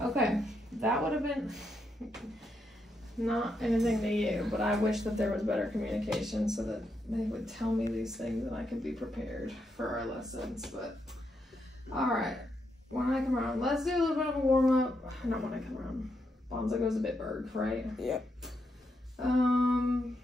Okay, that would have been not anything to you, but I wish that there was better communication so that they would tell me these things and I could be prepared for our lessons. But all right, when I come around, let's do a little bit of a warm up. Not when I come around. Bonzo goes a bit Bitburg, right? Yep. Um.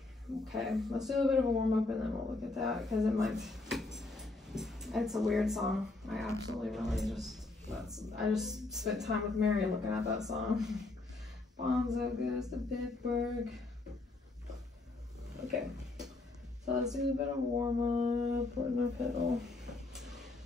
Okay, let's do a bit of a warm up and then we'll look at that because it might. It's a weird song. I absolutely really just that's I just spent time with Mary looking at that song. Bonzo goes to Bitburg. Okay, so let's do a bit of warm up. Put in our pedal.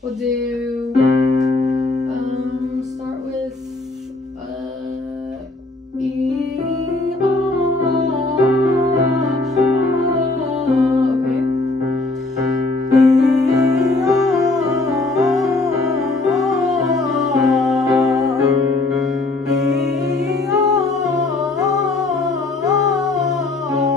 We'll do.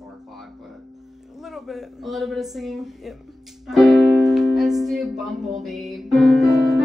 Four o'clock, but A little bit. a little bit of singing. Yep. All right. Let's do Bumblebee. Bumblebee.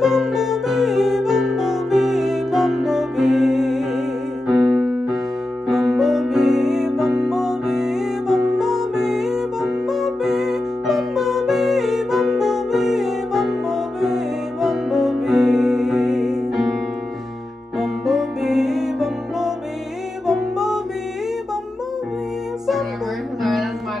That's my.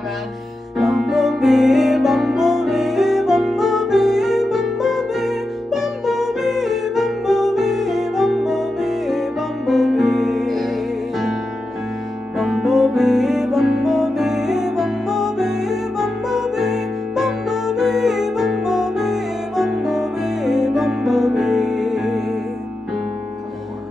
Bumblebee, bumblebee,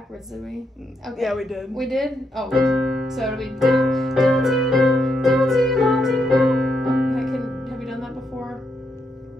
backwards, did we? Mm, okay. Yeah, we did. We did? Oh, so it'll be do, do, ti, do, do, ti, la, do. Oh, I can, have you done that before?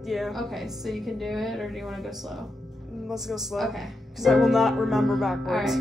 Yeah. Okay, so you can do it, or do you want to go slow? Mm, let's go slow. Okay. Because I will not remember All backwards.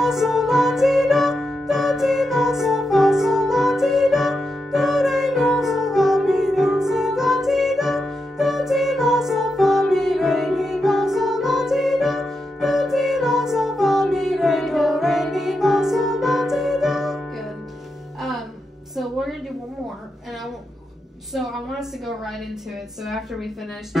So I want us to go right into it. So after we finish, or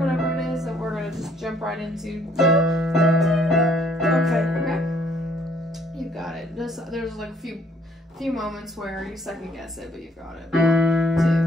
whatever it is, that we're gonna just jump right into. Okay. Okay. You got it. Just there's like a few few moments where you second guess it, but you've got it. Two,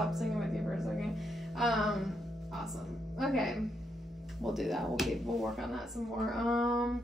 Stopped singing with you for a second. Um, awesome. Okay, we'll do that. We'll keep. We'll work on that some more. Um.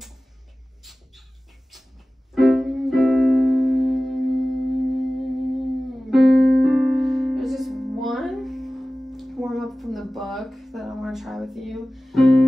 There's just one warm up from the book that I want to try with you.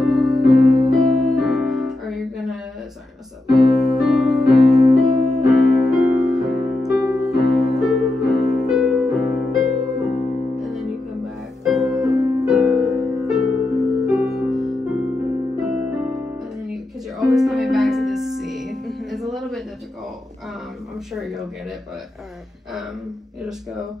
Always coming back to this C. Mhm. It's a little bit difficult. Um, I'm sure you'll get it, but right. um, you just go.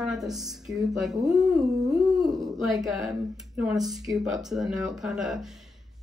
Try not to scoop like ooh, like um. You don't want to scoop up to the note, kind of.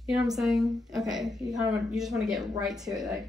You know what I'm saying? Okay. You kind of you just want to get right to it, like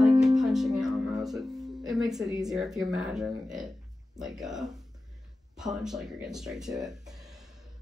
like you're punching it almost. It, it makes it easier if you imagine it like a punch, like you're getting straight to it.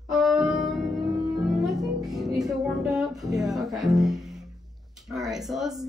Um, I think you feel warmed up. Yeah. Okay. All right. So let's.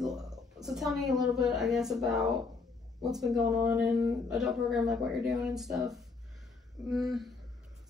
So tell me a little bit, I guess, about what's been going on in adult program, like what you're doing and stuff. Mm,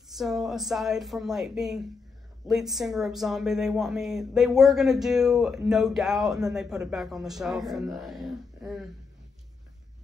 so aside from like being lead singer of Zombie, they want me. They were gonna do No Doubt, and then they put it back on the shelf, and, that. Yeah. and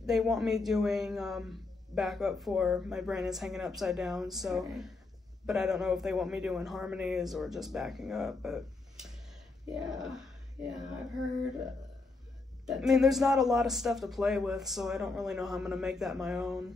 they want me doing um, backup for My Brain is Hanging Upside Down. So, Okay. but I don't know if they want me doing harmonies or just backing up. But Yeah, yeah, I've heard uh, that. I mean, there's not a lot of stuff to play with, so I don't really know how I'm gonna make that my own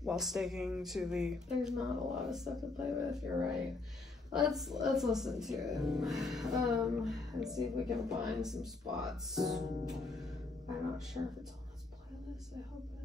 while sticking to the. there's not a lot of stuff to play with. You're right. Let's let's listen to it um, and see if we can find some spots. I'm not sure if it's on this playlist. I hope it